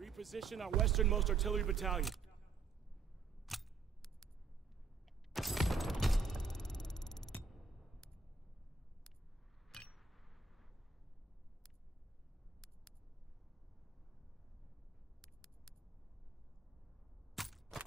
Reposition our westernmost artillery battalion.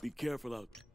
Be careful out there.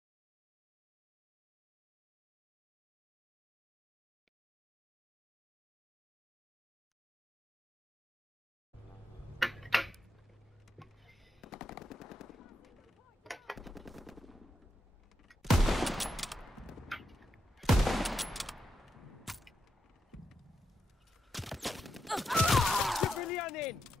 Civilianin!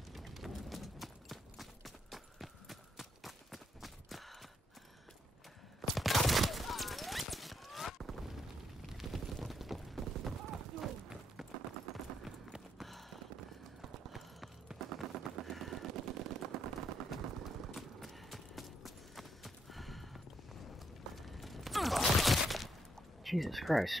Jesus Christ.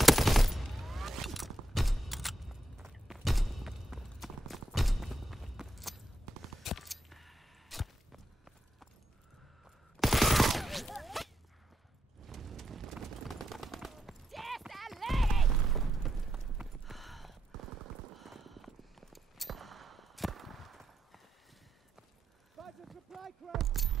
Find a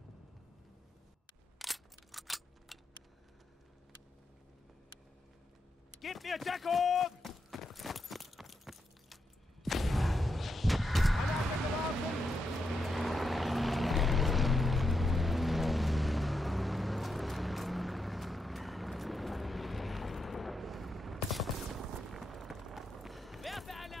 Werfe eine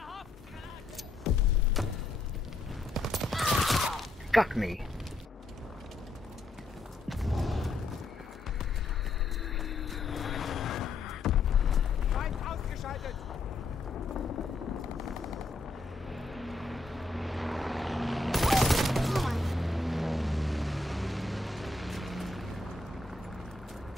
Fuck me.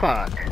fuck.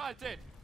eingeschaltet!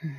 What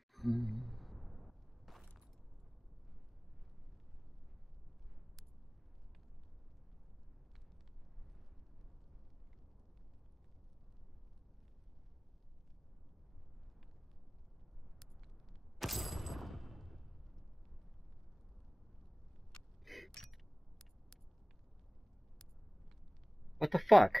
the fuck?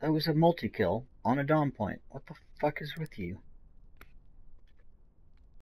That was a multi-kill on a dom point. What the fuck is with you?